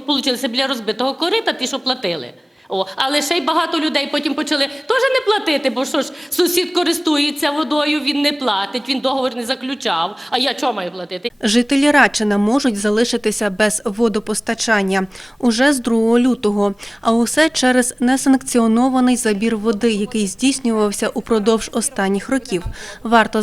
получилися біля розбитого корита, ті, що платили. О, але ще й багато людей потім почали теж не платити, бо що ж сусід користується водою, він не платить, він договор не заключав. А я чого маю платити? Жителі Радчина можуть залишитися без водопостачання уже з 2 лютого, а усе через несанкціонований забір води, який здійснювався упродовж останніх років. Варто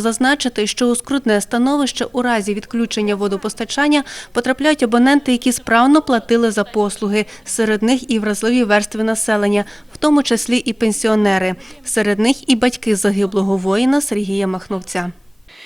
зазначити, що у скрутне становище у разі відключення водопостачання потрапляють абоненти, які справно платили за послуги. Серед них і вразливі верстви населення, в тому числі і пенсіонери. Серед них і батьки загиблого воїна Сергія Махновця.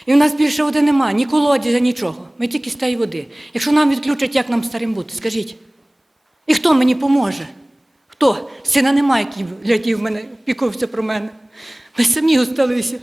І в нас більше води нема, ні колодязя, нічого. Ми тільки з води. Якщо нам відключать, як нам старим бути, скажіть. І хто мені поможе? Хто? Сина немає, який глядів мене, пікувався про мене. Ми самі осталися.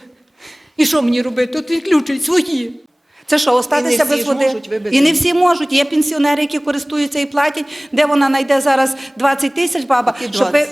І що мені робити? От відключать свої. Це що, остатися без води? можуть вибити. І не всі можуть. Є пенсіонери, які користуються і платять. Де вона знайде зараз 20 тисяч, баба, щоб 20?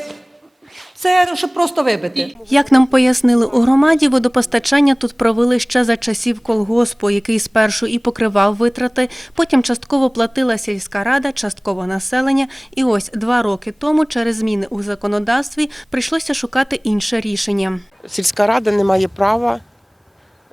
це щоб просто вибити. Як нам пояснили у громаді, водопостачання тут провели ще за часів колгоспу, який спершу і покривав витрати, потім частково платила сільська рада, частково населення. І ось два роки тому, через зміни у законодавстві, прийшлося шукати інше рішення. сільська рада не має права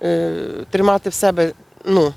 е, тримати в себе, ну,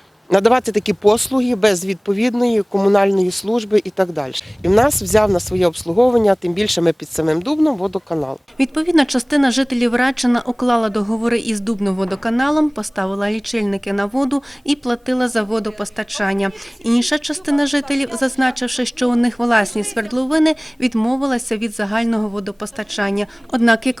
надавати такі послуги без відповідної комунальної служби і так далі. І в нас взяв на своє обслуговування, тим більше ми під самим Дубном, водоканал. Відповідна частина жителів Радчина уклала договори із Дубноводоканалом, поставила лічильники на воду і платила за водопостачання. Інша частина жителів, зазначивши, що у них власні свердловини, відмовилася від загального водопостачання. Однак, як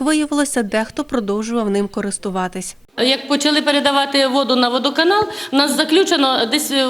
виявилося, дехто продовжував ним користуватись. Як почали передавати воду на водоканал, у нас заключено десь е,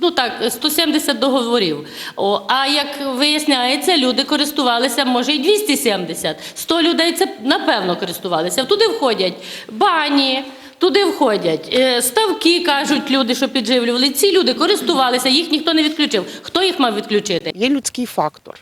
ну так 170 договорів. О, а як виясняється, люди користувалися, може, і 270. 100 людей це напевно користувалися. Туди входять бані. Туди входять е, ставки, кажуть люди, що підживлювали. Ці люди користувалися, їх ніхто не відключив. Хто їх мав відключити? Є людський фактор.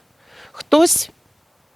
Хтось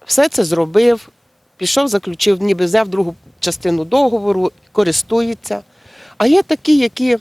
все це зробив, пішов, заключив, ніби взяв другу частину договору, користується. А є такі, які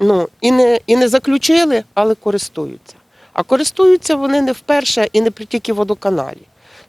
ну, і, не, і не заключили, але користуються. А користуються вони не вперше і не при тільки водоканалі.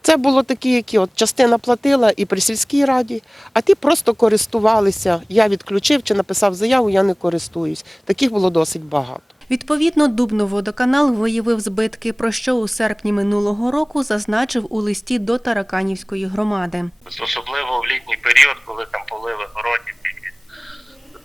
Це було такі, які от частина платила і при сільській раді, а ті просто користувалися. Я відключив чи написав заяву, я не користуюсь. Таких було досить багато. Відповідно, Дубноводоканал виявив збитки, про що у серпні минулого року зазначив у листі до Тараканівської громади. особливо в літній період, коли там поливи городів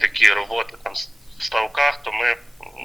такі роботи там в ставках, то ми,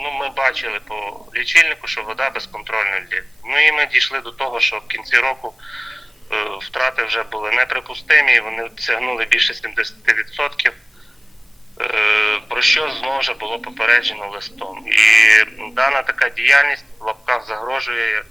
ну, ми бачили по лічильнику, що вода безконтрольно йде. Ну і ми дійшли до того, що в кінці року е, втрати вже були неприпустимі, вони сягнули більше 70%. Е, Про що знову ж було попереджено листом. І дана така діяльність в лапках загрожує е,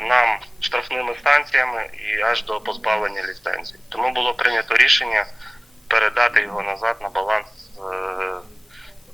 нам штрафними станціями і аж до позбавлення ліцензії. Тому було прийнято рішення передати його назад на баланс е,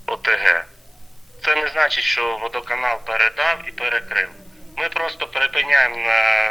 ОТГ. Це не значить, що водоканал передав і перекрив. Ми просто припиняємо на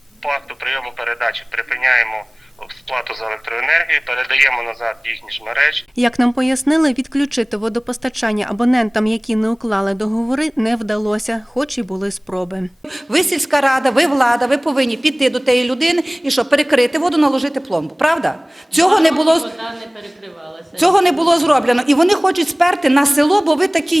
по акту прийому передачі, припиняємо сплату за електроенергію, передаємо назад їхні ж мережі. Як нам пояснили, відключити водопостачання абонентам, які не уклали договори, не вдалося, хоч і були спроби. Ви сільська рада, ви влада, ви повинні піти до тієї людини і що, перекрити воду, наложити пломбу. Правда? Цього не було. Вода не перекривалася. Цього не було зроблено. І вони хочуть сперти на село, бо ви такі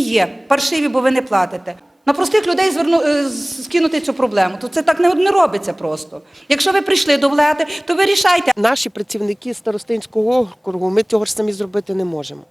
є. Паршиві, бо ви не платите. На простих людей зверну, е, скинути цю проблему. То це так не, не робиться просто. Якщо ви прийшли до влади, то ви рішайте. Наші працівники старостинського округу, ми цього ж самі зробити не можемо.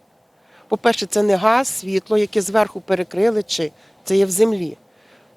По-перше, це не газ, світло, яке зверху перекрили, чи це є в землі.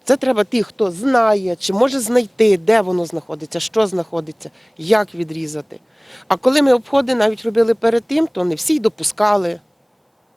Це треба ті, хто знає, чи може знайти, де воно знаходиться, що знаходиться, як відрізати. А коли ми обходи навіть робили перед тим, то не всі допускали.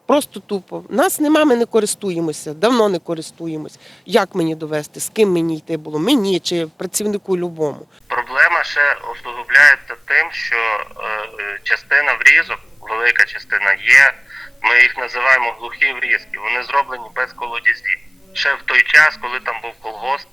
Просто тупо. Нас нема, ми не користуємося, давно не користуємося. Як мені довести, з ким мені йти було? Мені чи працівнику любому. Проблема ще усугубляється тим, що е, частина врізок, велика частина є. Ми їх називаємо глухі врізки. Вони зроблені без колодязів. Ще в той час, коли там був колгосп.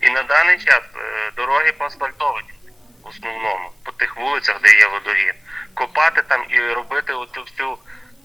І на даний час е, дороги поасфальтовані в основному по тих вулицях, де є водогін. Копати там і робити оцю всю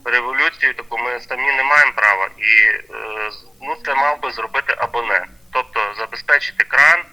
революцію, таку ми самі не маємо права. І е, ну, це мав би зробити абонент. Тобто забезпечити кран,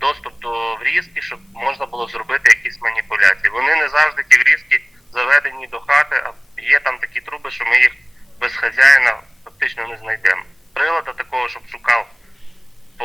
доступ до врізки, щоб можна було зробити якісь маніпуляції. Вони не завжди ті врізки заведені до хати, а є там такі труби, що ми їх без хазяїна фактично не знайдемо. Прилада такого, щоб шукав по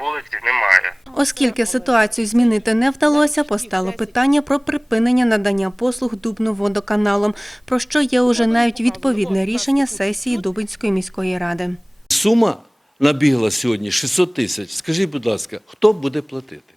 вулиці, немає. Оскільки ситуацію змінити не вдалося, постало питання про припинення надання послуг Дубноводоканалом, про що є уже навіть відповідне рішення сесії Дубинської міської ради. Сума набігла сьогодні 600 тисяч. Скажіть, будь ласка, хто буде платити?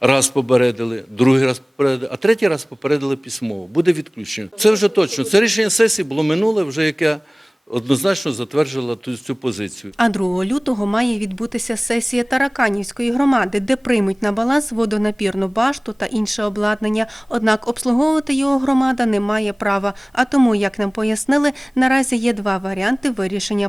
Раз попередили, другий раз попередили, а третій раз попередили письмово. Буде відключено. Це вже точно. Це рішення сесії було минуле, вже яке однозначно затверджувало ту цю позицію. А 2 лютого має відбутися сесія Тараканівської громади, де приймуть на баланс водонапірну башту та інше обладнання. Однак обслуговувати його громада не має права. А тому, як нам пояснили, наразі є два варіанти вирішення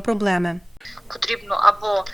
проблеми. потрібно або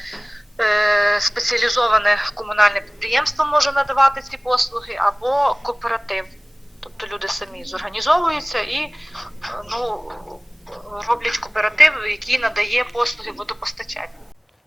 е, спеціалізоване комунальне підприємство може надавати ці послуги, або кооператив. Тобто люди самі зорганізовуються і е, ну, роблять кооператив, який надає послуги водопостачання.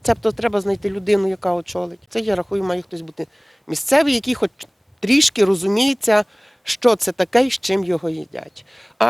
Цебто треба знайти людину, яка очолить. Це я рахую, має хтось бути місцевий, який хоч трішки розуміється, що це таке і з чим його їдять. А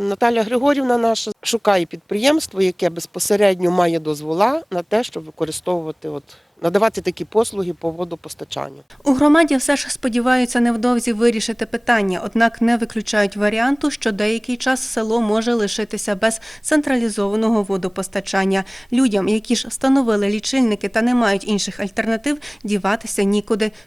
Наталя Григорівна наша шукає підприємство, яке безпосередньо має дозвола на те, щоб використовувати, от, надавати такі послуги по водопостачанню. У громаді все ж сподіваються невдовзі вирішити питання, однак не виключають варіанту, що деякий час село може лишитися без централізованого водопостачання. Людям, які ж встановили лічильники та не мають інших альтернатив, діватися нікуди.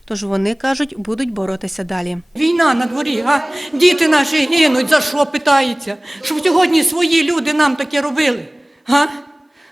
Тож вони кажуть, будуть боротися далі. Війна на дворі, а діти наші гинуть, за що питається? Щоб сьогодні свої люди нам таке робили. А?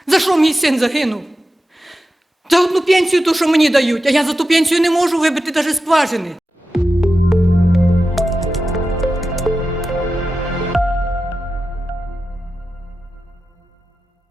За що мій син загинув? За одну пенсію, ту, що мені дають, а я за ту пенсію не можу вибити навіть скважини.